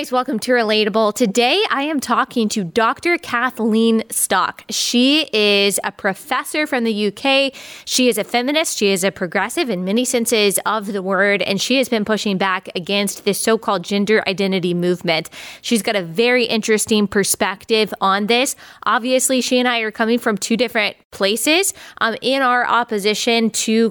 guys, welcome to Relatable. Today I am talking to Dr. Kathleen Stock. She is a professor from the UK. She is a feminist, she is a progressive in many senses of the word, and she has been pushing back against this so called gender identity movement. She's got a very interesting perspective on this. Obviously, she and I are coming from two different places um, in our opposition to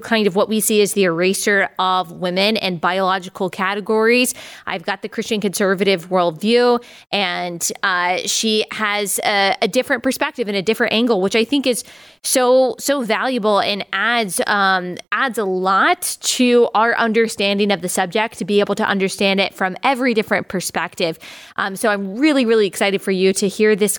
kind of what we see as the erasure of women and biological categories. I've got the Christian conservative worldview, and uh, she has a, a, different perspective and a different angle, which I think is so so valuable and adds um, adds a lot to our understanding of the subject to be able to understand it from every different perspective. Um, so I'm really really excited for you to hear this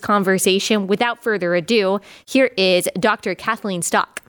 conversation. Without further ado, here is Dr. Kathleen Stock.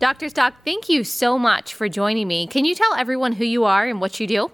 Dr. Stock, thank you so much for joining me. Can you tell everyone who you are and what you do?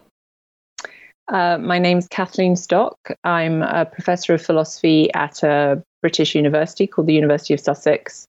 Uh, my name's Kathleen Stock. I'm a professor of philosophy at a British university called the University of Sussex.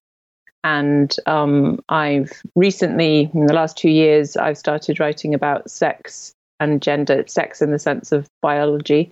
And um, I've recently, in the last two years, I've started writing about sex and gender, sex in the sense of biology,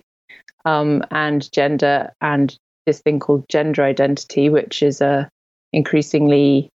um, and gender, and this thing called gender identity, which is a increasingly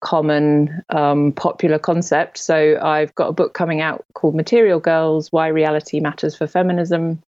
common um, popular concept. So I've got a book coming out called Material Girls Why Reality Matters for Feminism,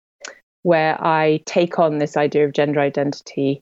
where I take on this idea of gender identity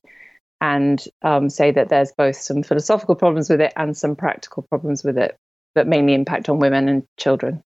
and um, say that there's both some philosophical problems with it and some practical problems with it that mainly impact on women and children.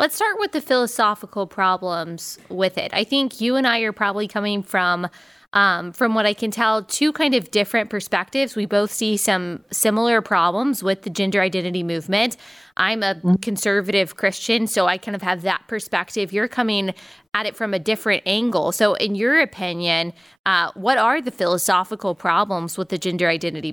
Let's start with the philosophical problems with it. I think you and I are probably coming from um, from what I can tell, two kind of different perspectives. We both see some similar problems with the gender identity movement. I'm a mm-hmm. conservative Christian, so I kind of have that perspective. You're coming at it from a different angle. So, in your opinion, uh, what are the philosophical problems with the gender identity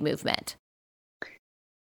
movement?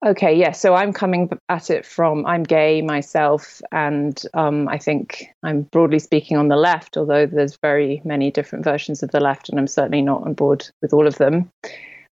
Okay, yes. Yeah, so I'm coming at it from I'm gay myself, and um, I think I'm broadly speaking on the left, although there's very many different versions of the left, and I'm certainly not on board with all of them.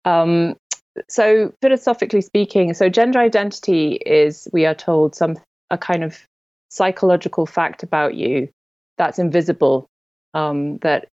Um, so philosophically speaking, so gender identity is, we are told, some a kind of psychological fact about you that's invisible, um, that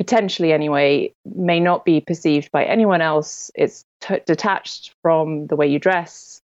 potentially anyway, may not be perceived by anyone else. It's t- detached from the way you dress,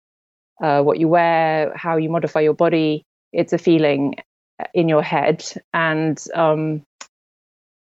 uh, what you wear, how you modify your body. It's a feeling in your head. And um,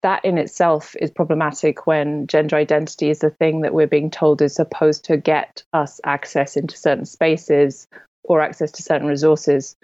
that in itself is problematic when gender identity is the thing that we're being told is supposed to get us access into certain spaces or access to certain resources.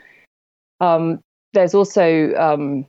Um, there's also um,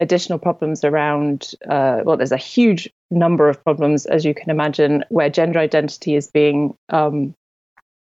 additional problems around, uh, well, there's a huge number of problems, as you can imagine, where gender identity is being um,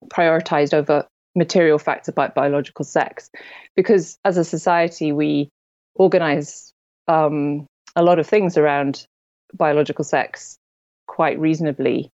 prioritized over material facts about biological sex. Because as a society, we organize um, a lot of things around biological sex quite reasonably.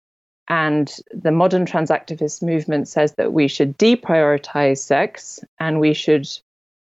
And the modern transactivist movement says that we should deprioritize sex and we should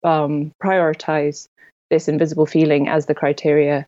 um, prioritize this invisible feeling as the criteria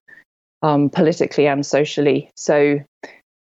um, politically and socially. So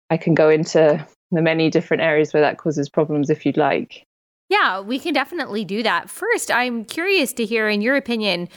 I can go into the many different areas where that causes problems if you'd like. Yeah, we can definitely do that. First, I'm curious to hear, in your opinion,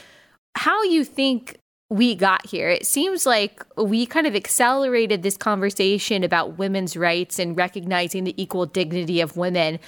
how you think we got here. It seems like we kind of accelerated this conversation about women's rights and recognizing the equal dignity of women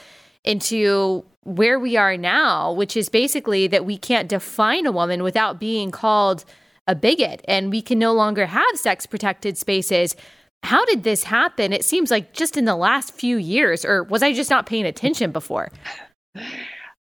into where we are now, which is basically that we can't define a woman without being called a bigot and we can no longer have sex protected spaces. How did this happen? It seems like just in the last few years, or was I just not paying attention before?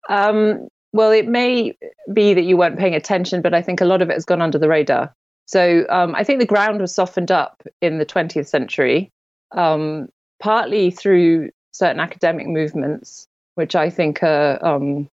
Um, well, it may be that you weren't paying attention, but I think a lot of it has gone under the radar. So um, I think the ground was softened up in the 20th century, um, partly through certain academic movements which I think are um,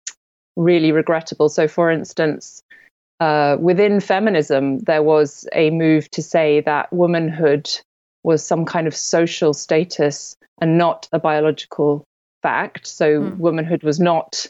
really regrettable. So, for instance, uh, within feminism, there was a move to say that womanhood was some kind of social status and not a biological fact. So, mm. womanhood was not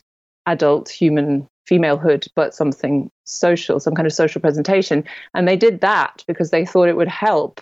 adult human femalehood, but something social, some kind of social presentation. And they did that because they thought it would help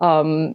um,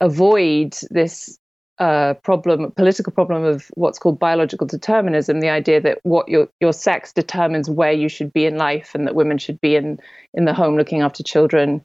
avoid this uh, problem, political problem of what's called biological determinism, the idea that what your your sex determines where you should be in life, and that women should be in in the home looking after children,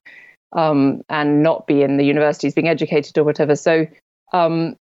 um, and not be in the universities being educated or whatever. So um,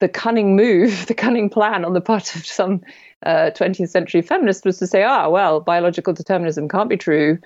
the cunning move, the cunning plan on the part of some uh, 20th century feminists was to say, ah, well, biological determinism can't be true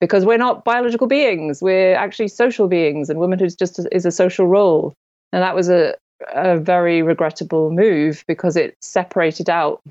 because we're not biological beings. We're actually social beings, and womanhood is just is a social role. And that was a, a very regrettable move because it separated out,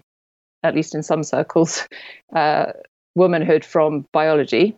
at least in some circles, uh, womanhood from biology.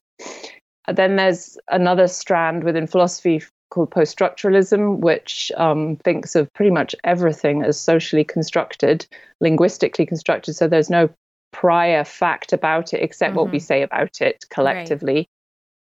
then there's another strand within philosophy called post structuralism, which um, thinks of pretty much everything as socially constructed, linguistically constructed. So there's no prior fact about it except mm-hmm. what we mm-hmm. say about it collectively.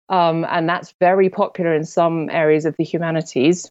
Right. Um, and that's very popular in some areas of the humanities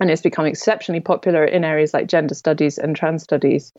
and it's become exceptionally popular in areas like gender studies and trans studies.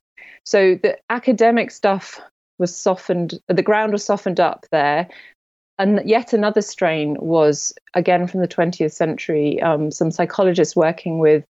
So the academic stuff was softened, the ground was softened up there. And yet another strain was, again from the 20th century, um, some psychologists working with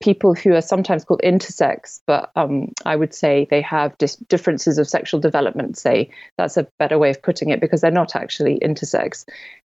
people who are sometimes called intersex, but um, I would say they have dis- differences of sexual development, say. That's a better way of putting it because they're not actually intersex.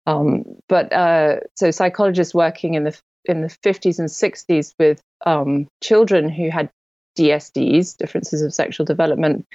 Um, but uh, so psychologists working in the in the 50s and 60s with um, children who had DSDs, differences of sexual development,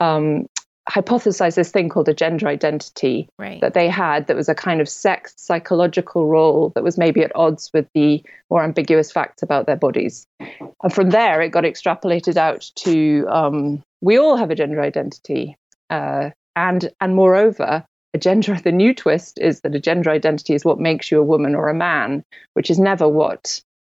um, hypothesized this thing called a gender identity right. that they had that was a kind of sex psychological role that was maybe at odds with the more ambiguous facts about their bodies. And from there, it got extrapolated out to um, we all have a gender identity. Uh, and, and moreover, a gender the new twist is that a gender identity is what makes you a woman or a man which is never what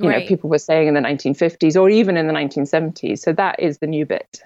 you right. know people were saying in the 1950s or even in the 1970s so that is the new bit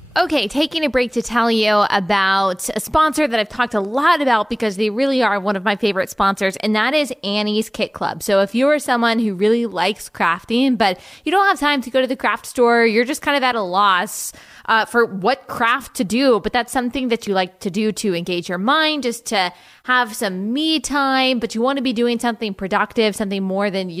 Okay, taking a break to tell you about a sponsor that I've talked a lot about because they really are one of my favorite sponsors, and that is Annie's Kit Club. So if you are someone who really likes crafting, but you don't have time to go to the craft store, you're just kind of at a loss uh, for what craft to do, but that's something that you like to do to engage your mind, just to have some me time, but you want to be doing something productive, something more than, you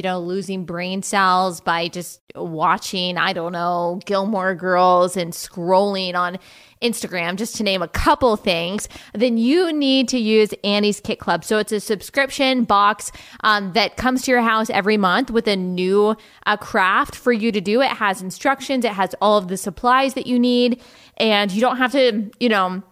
know, losing brain cells by just watching, I don't know, Gilmore Girls and scrolling on Instagram, just to name a couple things, then you need to use Annie's Kit Club. So it's a subscription box um, that comes to your house every month with a new uh, craft for you to do. It has instructions, it has all of the supplies that you need, and you don't have to, you know,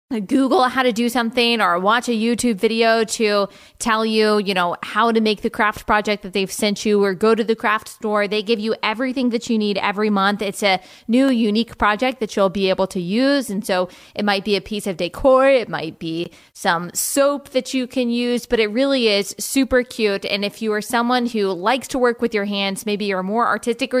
Google how to do something or watch a YouTube video to tell you, you know, how to make the craft project that they've sent you or go to the craft store. They give you everything that you need every month. It's a new unique project that you'll be able to use. And so it might be a piece of decor. It might be some soap that you can use, but it really is super cute. And if you are someone who likes to work with your hands, maybe you're more artistic or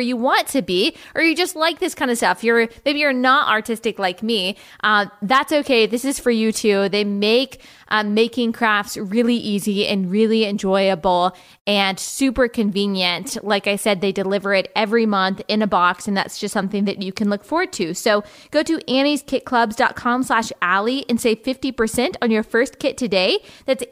you want to be, or you just like this kind of stuff. You're maybe you're not artistic like me. Uh, that's okay this is for you too. They make um, making crafts really easy and really enjoyable and super convenient. Like I said, they deliver it every month in a box, and that's just something that you can look forward to. So go to annieskitclubs.com slash Allie and save 50% on your first kit today. That's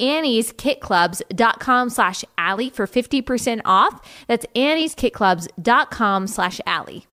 annieskitclubs.com slash Allie for 50% off. That's annieskitclubs.com slash Allie.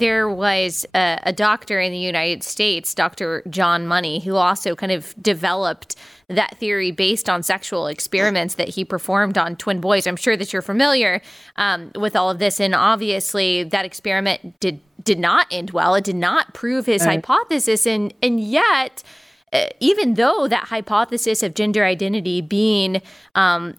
There was a, a, doctor in the United States, Dr. John Money, who also kind of developed that theory based on sexual experiments that he performed on twin boys. I'm sure that you're familiar um, with all of this, and obviously that experiment did did not end well. It did not prove his right. hypothesis, and and yet. Uh, even though that hypothesis of gender identity being um,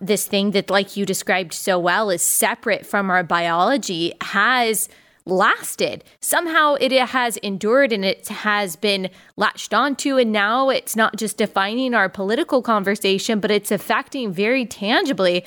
this thing that, like you described so well, is separate from our biology, has lasted. Somehow it has endured and it has been latched onto. And now it's not just defining our political conversation, but it's affecting very tangibly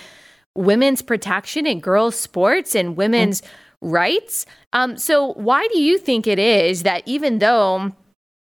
women's protection in girls' sports and women's mm. rights. Um, so, why do you think it is that even though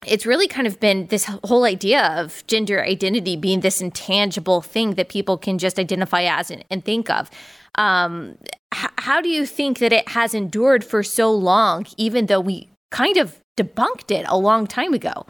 it's really kind of been this whole idea of gender identity being this intangible thing that people can just identify as and, and think of. Um, h- how do you think that it has endured for so long, even though we kind of debunked it a long time ago?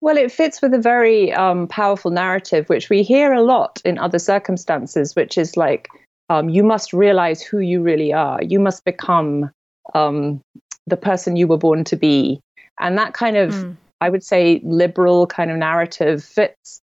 Well, it fits with a very um, powerful narrative, which we hear a lot in other circumstances, which is like, um, you must realize who you really are. You must become um, the person you were born to be. And that kind of, mm. I would say, liberal kind of narrative fits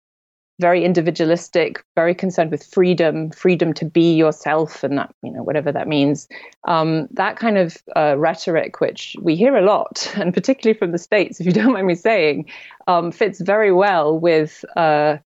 very individualistic, very concerned with freedom, freedom to be yourself, and that you know whatever that means. Um, that kind of uh, rhetoric, which we hear a lot, and particularly from the states, if you don't mind me saying, um, fits very well with. Uh,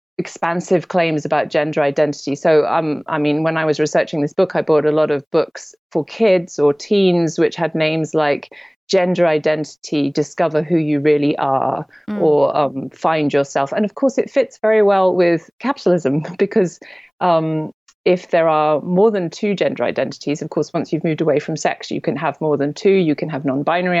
expansive claims about gender identity. So, um, I mean, when I was researching this book, I bought a lot of books for kids or teens, which had names like gender identity, discover who you really are, mm. or um, find yourself. And of course, it fits very well with capitalism because um, if there are more than two gender identities, of course, once you've moved away from sex, you can have more than two. You can have non binary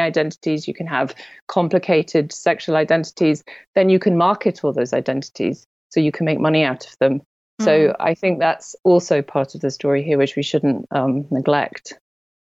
identities, you can have complicated sexual identities, then you can market all those identities so you can make money out of them. Mm. So I think that's also part of the story here, which we shouldn't um, neglect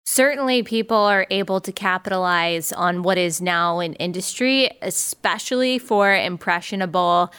certainly people are able to capitalize on what is now an industry, especially for impressionable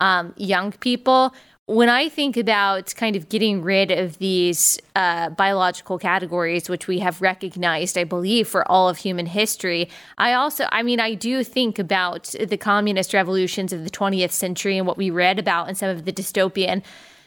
um, young people. When I think about kind of getting rid of these uh, biological categories, which we have recognized, I believe, for all of human history, I also, I mean, I do think about the communist revolutions of the 20th century and what we read about in some of the dystopian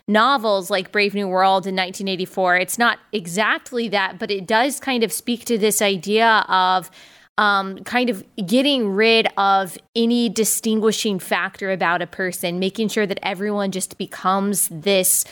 novels like Brave New World in 1984. It's not exactly that, but it does kind of speak to this idea of um, kind of getting rid of any distinguishing factor about a person, making sure that everyone just becomes this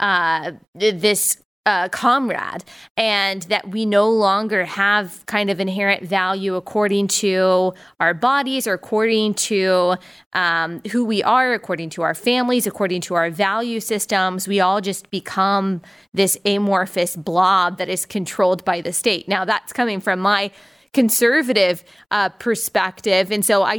uh, this uh, comrade and that we no longer have kind of inherent value according to our bodies or according to um, who we are, according to our families, according to our value systems. We all just become this amorphous blob that is controlled by the state. Now, that's coming from my conservative uh, perspective. And so I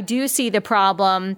do see the problem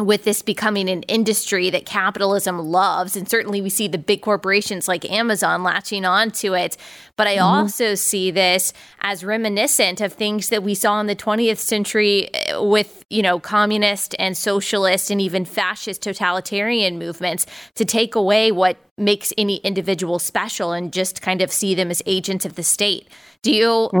with this becoming an industry that capitalism loves. And certainly we see the big corporations like Amazon latching onto it. But I mm-hmm. also see this as reminiscent of things that we saw in the 20th century eh, with, you know, communist and socialist and even fascist totalitarian movements to take away what makes any individual special and just kind of see them as agents of the state. Do you mm-hmm.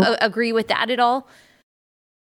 a- agree with that at all?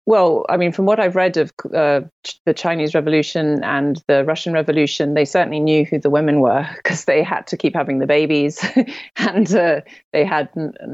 Well, I mean, from what I've read of uh, the Chinese Revolution and the Russian Revolution, they certainly knew who the women were because they had to keep having the babies, and uh, they had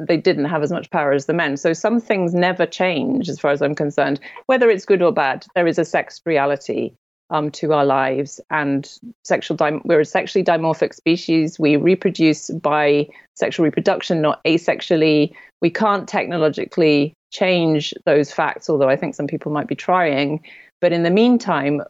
they didn't have as much power as the men. So some things never change, as far as I'm concerned. Whether it's good or bad, there is a sex reality um, to our lives, and sexual dim- we're a sexually dimorphic species. We reproduce by sexual reproduction, not asexually. We can't technologically change those facts, although I think some people might be trying. But in the meantime,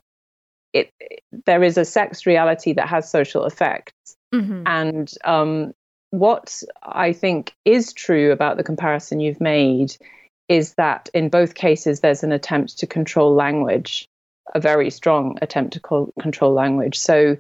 it there is a sex reality that has social effects. Mm-hmm. And um, what I think is true about the comparison you've made is that in both cases there's an attempt to control language, a very strong attempt to co- control language. So,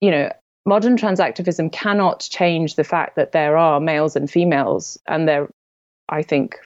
you know, modern transactivism cannot change the fact that there are males and females, and there, I think,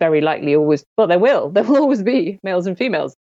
very likely always, well, there will, there will always be males and females.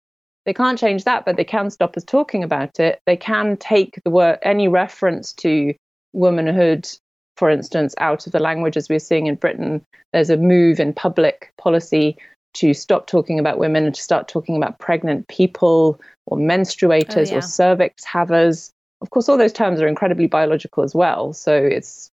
They can't change that, but they can stop us talking about it. They can take the word, any reference to womanhood, for instance, out of the language, as we're seeing in Britain. There's a move in public policy to stop talking about women and to start talking about pregnant people or menstruators oh, yeah. or cervix havers. Of course, all those terms are incredibly biological as well. So it's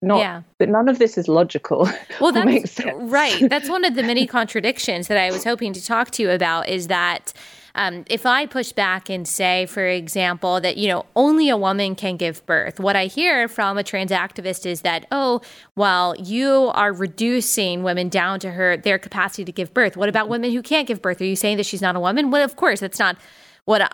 not yeah. but none of this is logical. Well that's right. That's one of the many contradictions that i was hoping to talk to you about is that um, if i push back and say for example that you know only a woman can give birth what i hear from a trans activist is that oh well you are reducing women down to her their capacity to give birth. What about women who can't give birth? Are you saying that she's not a woman? Well of course that's not what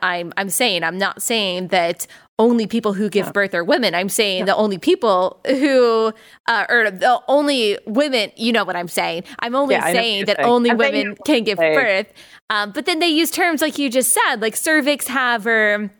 I'm I'm saying. I'm not saying that only people who give yeah. birth are women. I'm saying yeah. the only people who uh, or the only women. You know what I'm saying? I'm only yeah, saying that saying. only I'm women can give birth. Um, but then they use terms like you just said, like cervix haver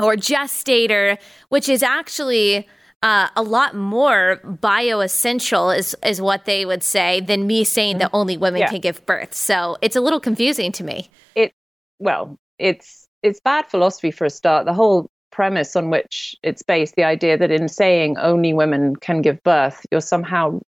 or gestator, which is actually. Uh, a lot more bioessential is is what they would say than me saying mm-hmm. that only women can give birth. So it's a little confusing to me. It well, it's it's bad philosophy for a start. The whole premise on which it's based, the idea that in saying only women can give birth, you're somehow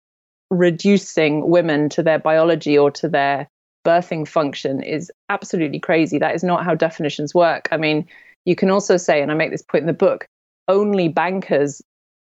reducing women to their biology or to their birthing function is absolutely crazy. That is not how definitions work. I mean, you can also say, and I make this point in the book, only bankers,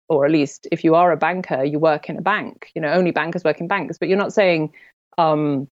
or at least if you are a banker, you work in a bank. You know, only bankers work in banks, but you're not saying um,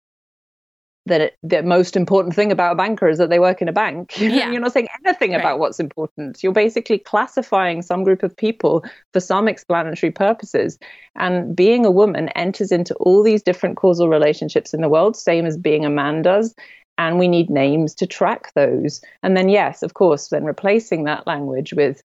that it, the most important thing about a banker is that they work in a bank. Yeah. You're not saying anything right. about what's important. You're basically classifying some group of people for some explanatory purposes. And being a woman enters into all these different causal relationships in the world, same as being a man does. And we need names to track those. And then, yes, of course, then replacing that language with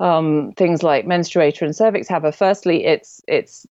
um, things like menstruator and cervix haver. Firstly, it's it's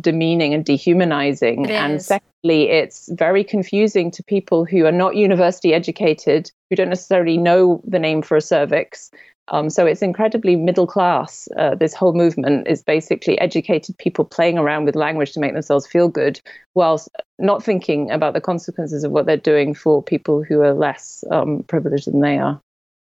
demeaning and dehumanizing. and secondly, it's very confusing to people who are not university educated, who don't necessarily know the name for a cervix. Um, so it's incredibly middle class. Uh, this whole movement is basically educated people playing around with language to make themselves feel good, whilst not thinking about the consequences of what they're doing for people who are less um, privileged than they are.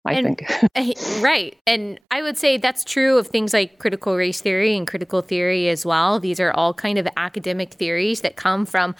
I and, think. Eh, right. And I would say that's true of things like critical race theory and critical theory as well. These are all kind of academic theories that come from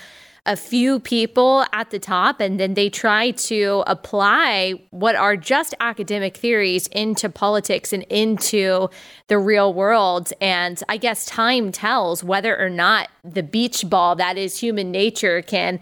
a few people at the top, and then they try to apply what are just academic theories into politics and into the real world. And I guess time tells whether or not the beach ball that is human nature can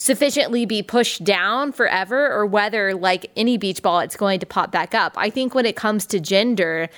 sufficiently be pushed down forever or whether like any beach ball it's going to pop back up. I think when it comes to gender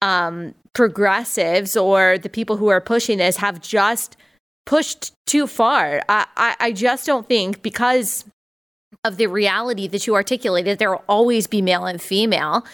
um, progressives or the people who are pushing this have just pushed too far. I, I, I just don't think because of the reality that you articulated there will always be male and female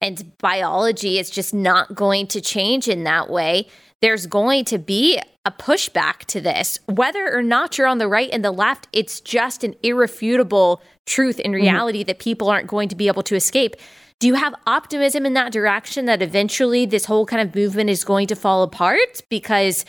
and biology is just not going to change in that way. There's going to be a pushback to this. Whether or not you're on the right and the left, it's just an irrefutable truth in mm-hmm. reality mm-hmm. that people aren't going to be able to escape. Do you have optimism in that direction that eventually this whole kind of movement is going to fall apart because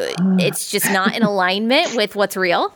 uh, it's just not in alignment with what's real?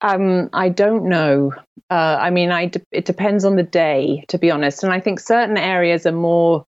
Um, I don't know. Uh, I mean, I de- it depends on the day, to be honest. And I think certain areas are more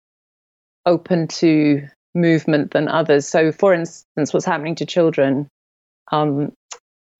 open to movement than others. So, for instance, what's happening to children um,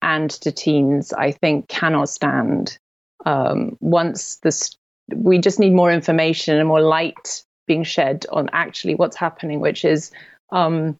and to teens, I think, cannot stand. Um, once this, we just need more information and more light being shed on actually what's happening, which is um,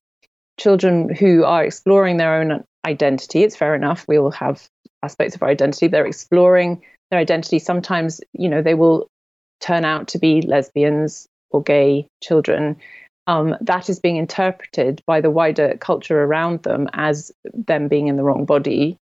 children who are exploring their own identity. It's fair enough. We all have aspects of our identity. They're exploring their identity. Sometimes, you know, they will turn out to be lesbians or gay children um, that is being interpreted by the wider culture around them as them being in the wrong body,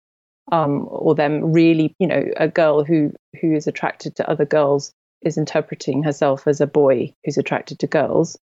um, or them really, you know, a girl who who is attracted to other girls is interpreting herself as a boy who's attracted to girls,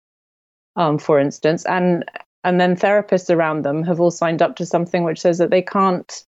um, for instance, and and then therapists around them have all signed up to something which says that they can't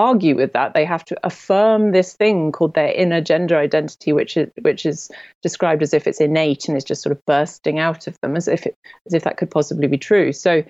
argue with that. They have to affirm this thing called their inner gender identity, which is which is described as if it's innate and is just sort of bursting out of them, as if it, as if that could possibly be true. So,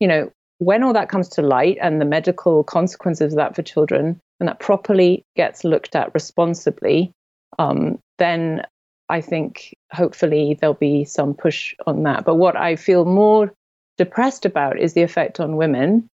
you know, when all that comes to light and the medical consequences of that for children, and that properly gets looked at responsibly, um, then I think hopefully there'll be some push on that. But what I feel more depressed about is the effect on women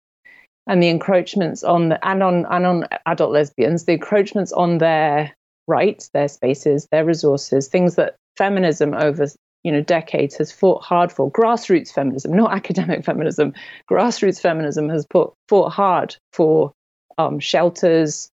and the encroachments on the, and on and on adult lesbians, the encroachments on their rights, their spaces, their resources, things that feminism over you know decades has fought hard for. Grassroots feminism, not academic feminism. Grassroots feminism has put, fought hard for um, shelters,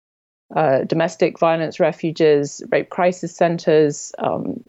uh, domestic violence refuges, rape crisis centers, um,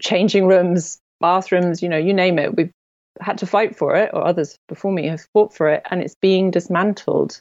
changing rooms, bathrooms. You know, you name it. We've had to fight for it, or others before me have fought for it, and it's being dismantled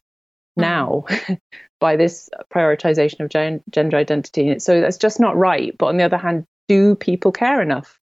mm-hmm. now by this prioritization of gen- gender identity. So that's just not right. But on the other hand, do people care enough?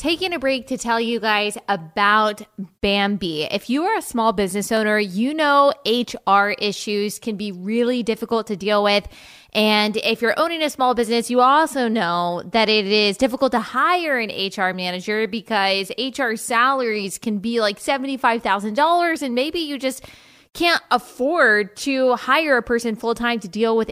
Taking a break to tell you guys about Bambee. If you are a small business owner, you know HR issues can be really difficult to deal with. And if you're owning a small business, you also know that it is difficult to hire an HR manager because HR salaries can be like $75,000 and maybe you just can't afford to hire a person full time to deal with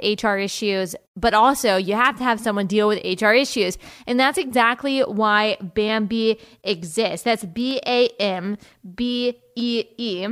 HR issues, but also you have to have someone deal with HR issues. And that's exactly why Bambee exists. That's B A M B E E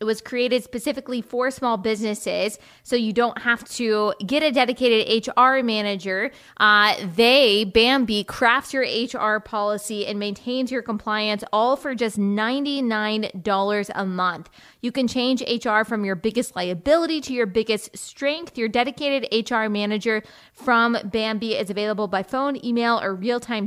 it was created specifically for small businesses, so you don't have to get a dedicated HR manager. Uh, they, Bambee, crafts your HR policy and maintains your compliance all for just $99 a month. You can change HR from your biggest liability to your biggest strength. Your dedicated HR manager from Bambee is available by phone, email, or real time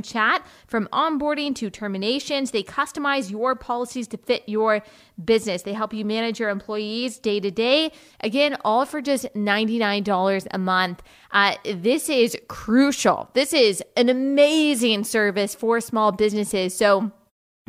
chat. From onboarding to terminations, they customize your policies to fit your business. They help you manage your employees day to day. Again, all for just $99 a month. Uh, this is crucial. This is an amazing service for small businesses. So,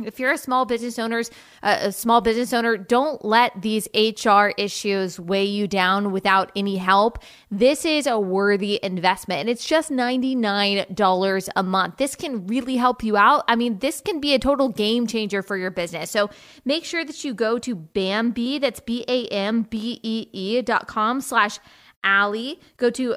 if you're a small business owners uh, a small business owner don't let these hr issues weigh you down without any help this is a worthy investment and it's just $99 a month this can really help you out i mean this can be a total game changer for your business so make sure that you go to bambee that's b-a-m-b-e-e dot com slash Allie. Go to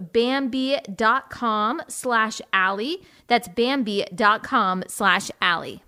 Bambee.com slash Allie. That's Bambee.com slash Allie.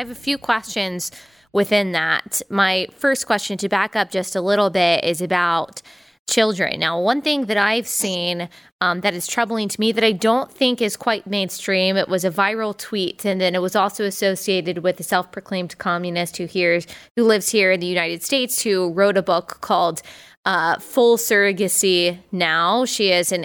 Have a few questions within that. My first question to back up just a little bit is about children. Now, one thing that I've seen um, that is troubling to me that I don't think is quite mainstream. It was a viral tweet, and then it was also associated with a self-proclaimed communist who hears who lives here in the United States, who wrote a book called uh, full surrogacy now. She is an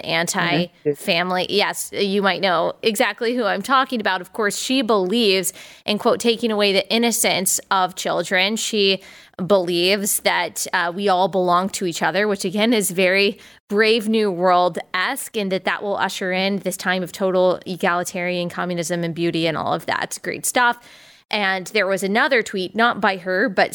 anti family. Mm-hmm. Yes, you might know exactly who I'm talking about. Of course, she believes in, quote, taking away the innocence of children. She believes that uh, we all belong to each other, which again is very Brave New World esque, and that that will usher in this time of total egalitarian communism and beauty and all of that. great stuff. And there was another tweet, not by her, but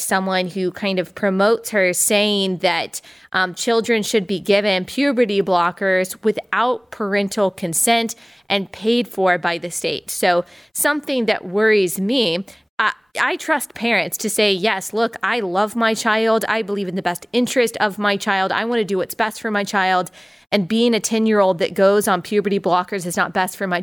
someone who kind of promotes her saying that um, children should be given puberty blockers without parental consent and paid for by the state. So, something that worries me. I, I trust parents to say, yes, look, I love my child. I believe in the best interest of my child. I want to do what's best for my child. And being a 10 year old that goes on puberty blockers is not best for my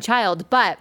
child. But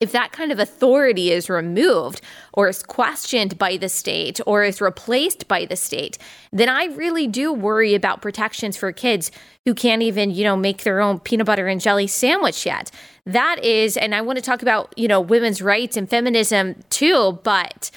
if that kind of authority is removed or is questioned by the state or is replaced by the state, then I really do worry about protections for kids who can't even, you know, make their own peanut butter and jelly sandwich yet. That is, and I want to talk about, you know, women's rights and feminism too, but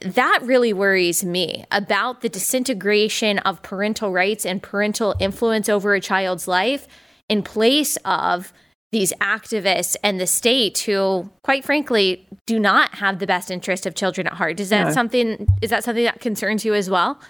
that really worries me about the disintegration of parental rights and parental influence over a child's life in place of these activists and the state who quite frankly do not have the best interest of children at heart. Is that no. something is that something that concerns you as well?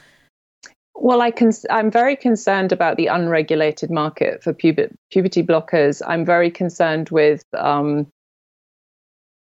Well i can i'm very concerned about the unregulated market for puber- puberty blockers. I'm very concerned with um,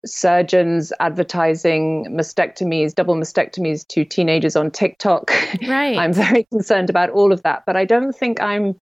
surgeons advertising mastectomies double mastectomies to teenagers on tiktok. Right. I'm very concerned about all of that but i don't think i'm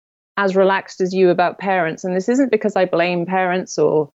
as relaxed as you about parents. And this isn't because I blame parents or,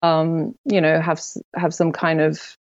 um, you know, have have some kind of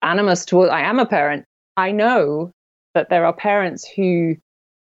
animus towards. I am a parent. I know that there are parents who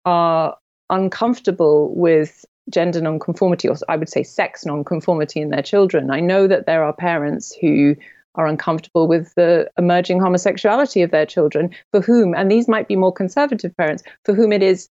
are uncomfortable with gender nonconformity, or I would say sex nonconformity in their children. I know that there are parents who are uncomfortable with the emerging homosexuality of their children, for whom, and these might be more conservative parents, for whom it is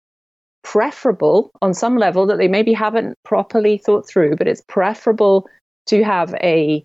preferable on some level that they maybe haven't properly thought through, but it's preferable to have a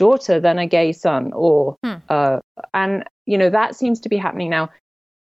daughter than a gay son or hmm. uh, and you know that seems to be happening now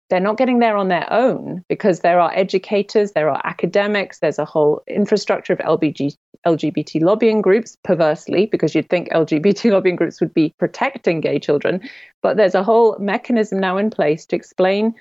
they're not getting there on their own because there are educators there are academics there's a whole infrastructure of LBG, lgbt lobbying groups perversely because you'd think lgbt lobbying groups would be protecting gay children but there's a whole mechanism now in place to explain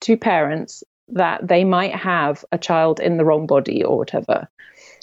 to parents that they might have a child in the wrong body or whatever.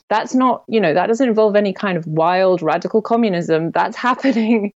That's not, you know, that doesn't involve any kind of wild radical communism. That's happening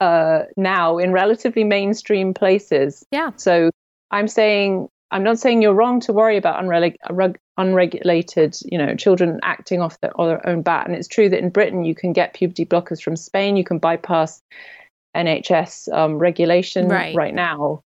uh, now in relatively mainstream places. Yeah. So I'm saying, I'm not saying you're wrong to worry about unreg- unregulated, you know, children acting off their, their own bat. And it's true that in Britain you can get puberty blockers from Spain. You can bypass NHS um, regulation right. right now.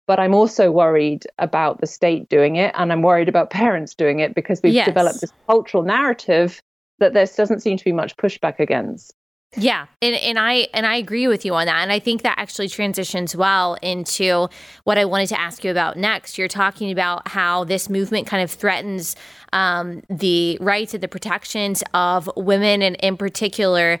But I'm also worried about the state doing it, and I'm worried about parents doing it because we've yes. developed this cultural narrative that there doesn't seem to be much pushback against. Yeah, and, and I and I agree with you on that, and I think that actually transitions well into what I wanted to ask you about next. You're talking about how this movement kind of threatens um, the rights and the protections of women, and in particular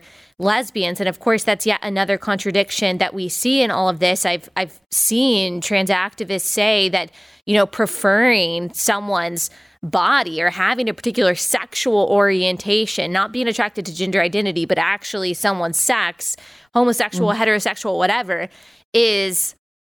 lesbians, and of course that's yet another contradiction that we see in all of this. I've I've seen trans activists say that you know preferring someone's body or having a particular sexual orientation, not being attracted to gender identity, but actually someone's sex, homosexual, mm. heterosexual, whatever, is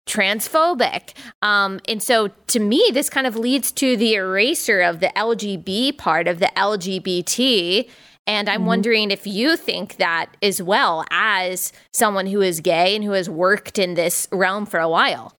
transphobic. Um, and so to me, this kind of leads to the eraser of the LGB part of the LGBT. And I'm mm-hmm. wondering if you think that as well as someone who is gay and who has worked in this realm for a while.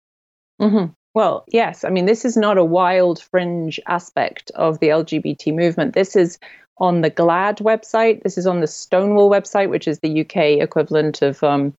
Mm-hmm. Well, yes. I mean, this is not a wild fringe aspect of the LGBT movement. This is on the GLAAD website. This is on the Stonewall website, which is the UK equivalent of, um,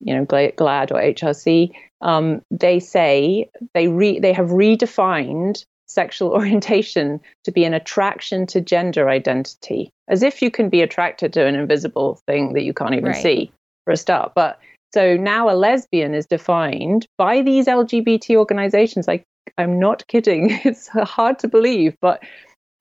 you know, GLAAD or HRC. Um, they say they re- they have redefined sexual orientation to be an attraction to gender identity, as if you can be attracted to an invisible thing that you can't even right. see for a start. But so now a lesbian is defined by these LGBT organizations. Like, I'm not kidding. It's hard to believe, but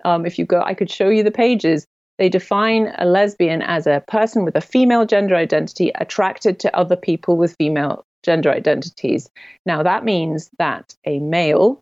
um, if you go, I could show you the pages. They define a lesbian as a person with a female gender identity attracted to other people with female gender identities. Now, that means that a male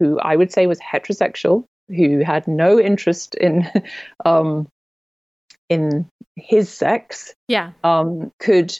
who I would say was heterosexual, who had no interest in um, in his sex, yeah, um, could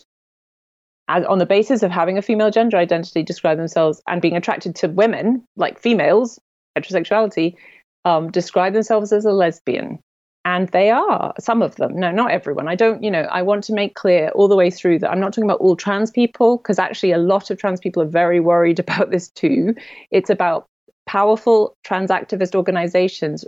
as, on the basis of having a female gender identity, describe themselves and being attracted to women, like females, heterosexuality, um, describe themselves as a lesbian. And they are, some of them. No, not everyone. I don't, you know, I want to make clear all the way through that I'm not talking about all trans people, because actually a lot of trans people are very worried about this too. It's about powerful trans activist organizations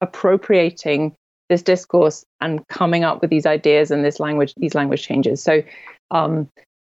appropriating this discourse and coming up with these ideas and this language, these language changes. So um,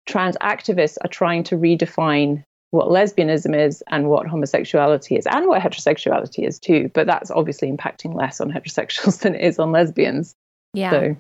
trans activists are trying to redefine what lesbianism is and what homosexuality is and what heterosexuality is too but that's obviously impacting less on heterosexuals than it is on lesbians. Yeah. So.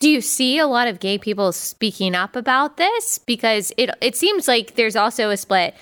do you see a lot of gay people speaking up about this? Because it it seems like there's also a split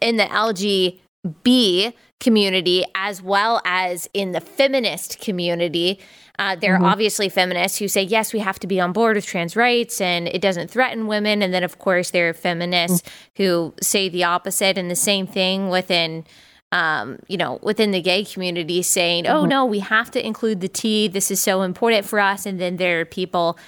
in the lgb community as well as in the feminist community uh, there mm-hmm. are obviously feminists who say, yes, we have to be on board with trans rights and it doesn't threaten women. And then, of course, there are feminists mm-hmm. who say the opposite and the same thing within. Um, you know, within the gay community saying, oh, mm-hmm. no, we have to include the T. This is so important for us. And then there are people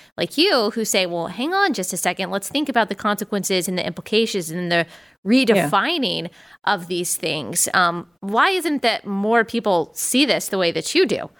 like you who say, well, hang on just a second. Let's think about the consequences and the implications and the redefining yeah. of these things. Um, why isn't that more people see this the way that you do?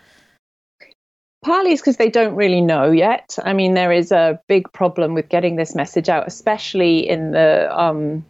Partly it's because they don't really know yet. I mean, there is a big problem with getting this message out, especially in the um,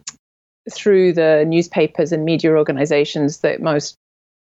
through the newspapers and media organizations that most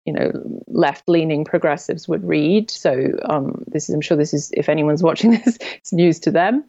you know left-leaning progressives would read. So um, this is, I'm sure this is, if anyone's watching this, it's news to them.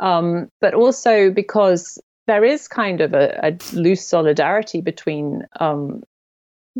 Um, but also because there is kind of a, a loose solidarity between um,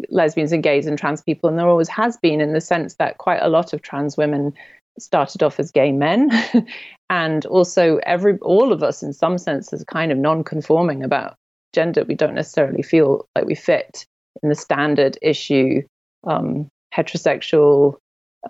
lesbians and gays and trans people, and there always has been in the sense that quite a lot of trans women started off as gay men, and also every all of us in some sense is kind of non-conforming about gender. We don't necessarily feel like we fit in the standard issue um, heterosexual,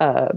uh,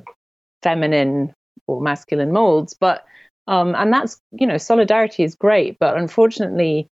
feminine or masculine molds, but um, and that's you know solidarity is great, but unfortunately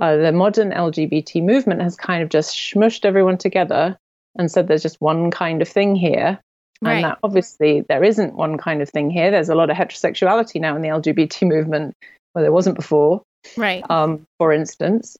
uh, the modern LGBT movement has kind of just smushed everyone together and said there's just one kind of thing here. Right. And that obviously there isn't one kind of thing here. There's a lot of heterosexuality now in the LGBT movement where there wasn't before. Right. Um, for instance.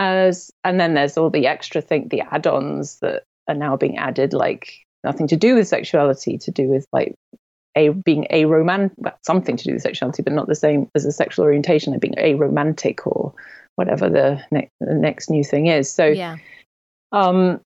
As and then there's all the extra thing, the add-ons that are now being added, like nothing to do with sexuality, to do with like a being aromantic, well, something to do with sexuality, but not the same as a sexual orientation, like being aromantic or whatever the, ne- the next new thing is. So, yeah. Um,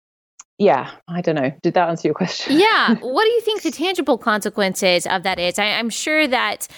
yeah, I don't know. Did that answer your question? yeah. What do you think the tangible consequences of that is? I, am sure that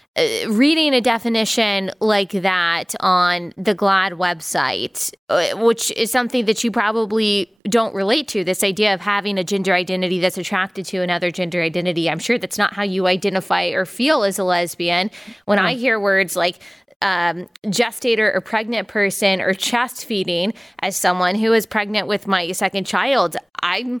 reading a definition like that on the GLAAD website, uh, which is something that you probably don't relate to, this idea of having a gender identity that's attracted to another gender identity. I'm sure that's not how you identify or feel as a lesbian. When I hear words like um, gestator or pregnant person or chest feeding as someone who is pregnant with my second child, I'm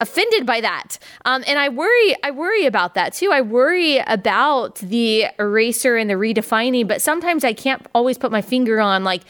offended by that. Um, and I worry, I worry about that too. I worry about the eraser and the redefining, but sometimes I can't always put my finger on like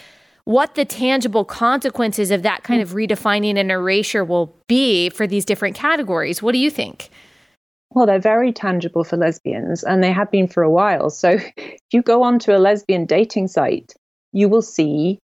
what the tangible consequences of that kind of redefining and erasure will be for these different categories. What do you think? Well, they're very tangible for lesbians and they have been for a while. So if you go onto a lesbian dating site, you will see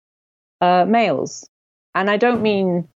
uh, males. And I don't mean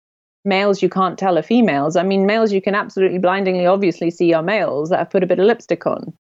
males you can't tell are females. I mean, males you can absolutely blindingly obviously see are males that have put a bit of lipstick on,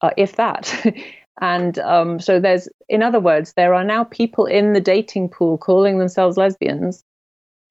uh, if that. and um, so there's, in other words, there are now people in the dating pool calling themselves lesbians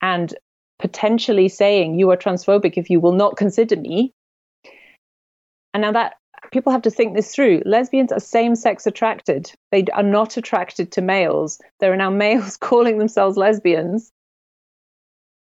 and potentially saying, You are transphobic if you will not consider me. And now that people have to think this through. Lesbians are same sex attracted. They are not attracted to males. There are now males calling themselves lesbians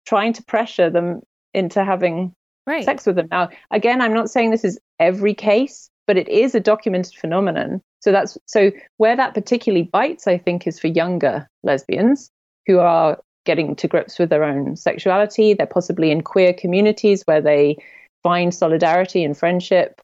trying to pressure them into having right. sex with them. Now, again, I'm not saying this is every case, but it is a documented phenomenon. So that's so where that particularly bites, I think, is for younger lesbians who are getting to grips with their own sexuality. They're possibly in queer communities where they find solidarity and friendship.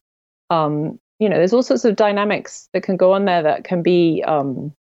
Um, you know, there's all sorts of dynamics that can go on there that can be um,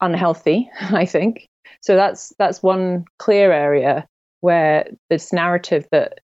unhealthy, I think. So that's that's one clear area where this narrative that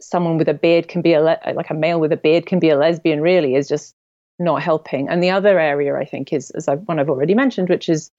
someone with a beard can be a le- like a male with a beard can be a lesbian really is just not helping. And the other area I think is as I've, one I've already mentioned, which is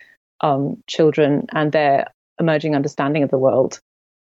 um, children and their emerging understanding of the world,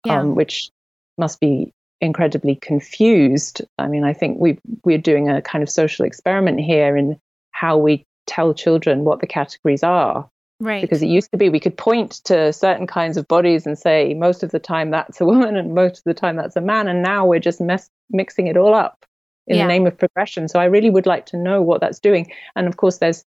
yeah. um, which must be incredibly confused. I mean, I think we we're doing a kind of social experiment here in how we tell children what the categories are. Right. Because it used to be we could point to certain kinds of bodies and say most of the time that's a woman and most of the time that's a man. And now we're just mess- mixing it all up in yeah. the name of progression. So I really would like to know what that's doing. And of course, there's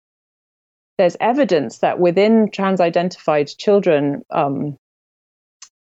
there's evidence that within trans-identified children, um,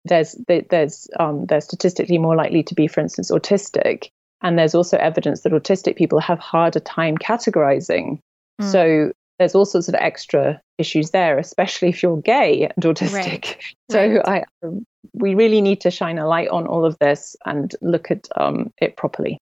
there's there's um, they're statistically more likely to be, for instance, autistic. And there's also evidence that autistic people have harder time categorizing. Mm. So there's all sorts of extra issues there, especially if you're gay and autistic. Right. So right. I, we really need to shine a light on all of this and look at um, it properly.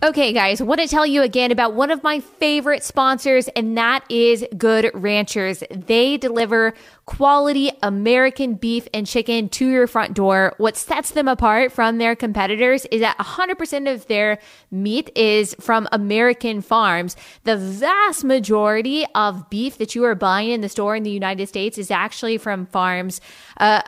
Okay, guys, want to tell you again about one of my favorite sponsors, and that is Good Ranchers. They deliver quality American beef and chicken to your front door. What sets them apart from their competitors is that 100% of their meat is from American farms. The vast majority of beef that you are buying in the store in the United States is actually from farms uh,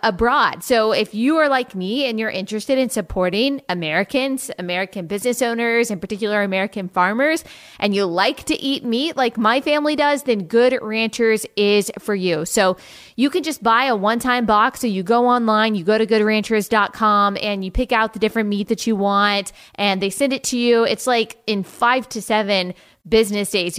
abroad. So if you are like me and you're interested in supporting Americans, American business owners, particular American farmers, and you like to eat meat like my family does, then Good Ranchers is for you. So you can just buy a one time box. So you go online, you go to goodranchers.com and you pick out the different meat that you want and they send it to you. It's like in five to seven business days,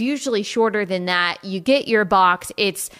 usually shorter than that. You get your box. It's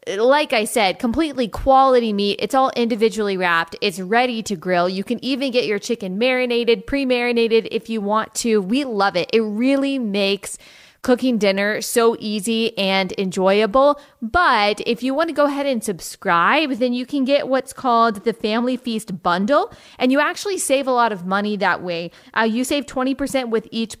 like I said, completely quality meat. It's all individually wrapped. It's ready to grill. You can even get your chicken marinated, pre marinated if you want to. We love it. It really makes cooking dinner so easy and enjoyable. But if you want to go ahead and subscribe, then you can get what's called the Family Feast Bundle, and you actually save a lot of money that way. Uh, you save 20% with each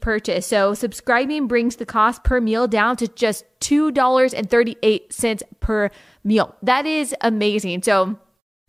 purchase. So subscribing brings the cost per meal down to just $2.38 per meal. That is amazing. So,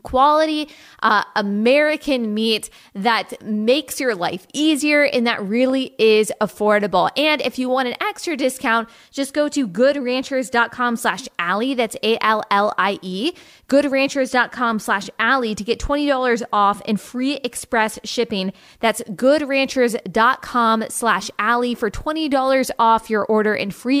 quality uh, American meat that makes your life easier and that really is affordable. And if you want an extra discount, just go to goodranchers.com slash Allie. That's A-L-L-I-E. Goodranchers.com slash Allie to get $20 off and free express shipping. That's goodranchers.com slash Allie for $20 off your order and free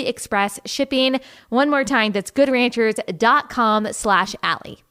express shipping. One more time, that's goodranchers.com slash Allie.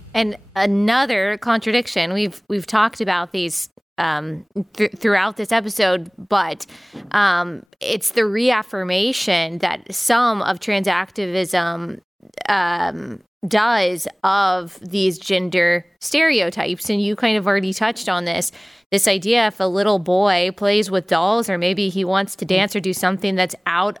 And another contradiction. We've we've talked about these um, th- throughout this episode, but um, it's the reaffirmation that some of trans activism um, does of these gender stereotypes. And you kind of already touched on this this idea if a little boy plays with dolls or maybe he wants to dance or do something that's out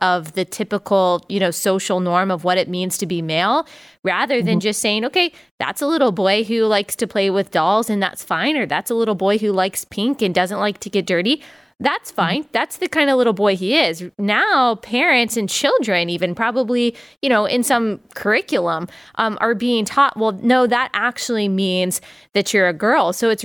of the typical, you know, social norm of what it means to be male, rather than mm-hmm. just saying, okay, that's a little boy who likes to play with dolls and that's fine, or that's a little boy who likes pink and doesn't like to get dirty that's fine. That's the kind of little boy he is. Now, parents and children, even probably, you know, in some curriculum, um, are being taught, well, no, that actually means that you're a girl. So it's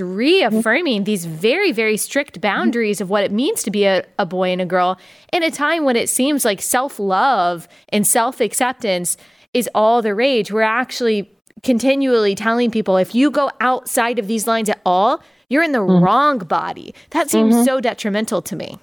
reaffirming these very, very strict boundaries of what it means to be a, a boy and a girl in a time when it seems like self love and self acceptance is all the rage. We're actually continually telling people if you go outside of these lines at all, you're in the mm-hmm. wrong body. That seems mm-hmm. so detrimental to me.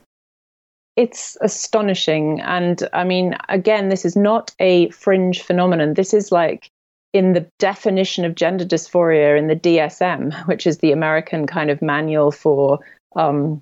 It's astonishing. And I mean, again, this is not a fringe phenomenon. This is like in the definition of gender dysphoria in the DSM, which is the American kind of manual for um,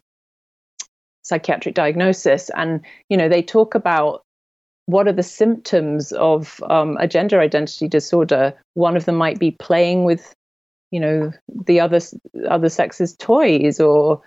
psychiatric diagnosis. And, you know, they talk about what are the symptoms of um, a gender identity disorder. One of them might be playing with you know the other other sex's toys or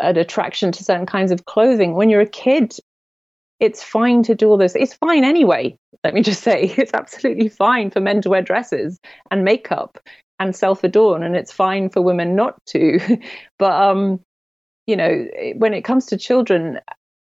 an attraction to certain kinds of clothing. When you're a kid it's fine to do all this it's fine anyway let me just say. It's absolutely fine for men to wear dresses and makeup and self-adorn and it's fine for women not to. But um you know when it comes to children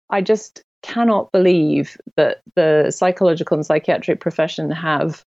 i just cannot believe that the psychological and psychiatric profession have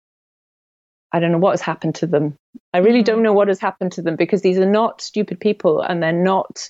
I don't know what has happened to them. I really don't mm-hmm. know what has happened to them because these are not stupid people and they're not,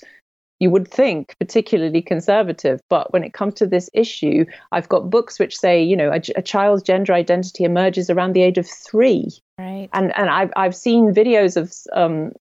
you would think, particularly conservative. But when it comes to this issue, I've got books which say, you know, a, a child's gender identity emerges around the age of three. Right. And and I've I've seen videos of um,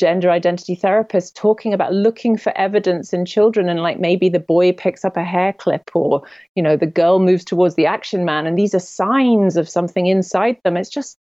gender identity therapists talking about looking for evidence in children and like maybe the boy picks up a hair clip or you know the girl moves towards the action man and these are signs of something inside them. It's just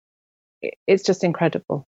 it's just incredible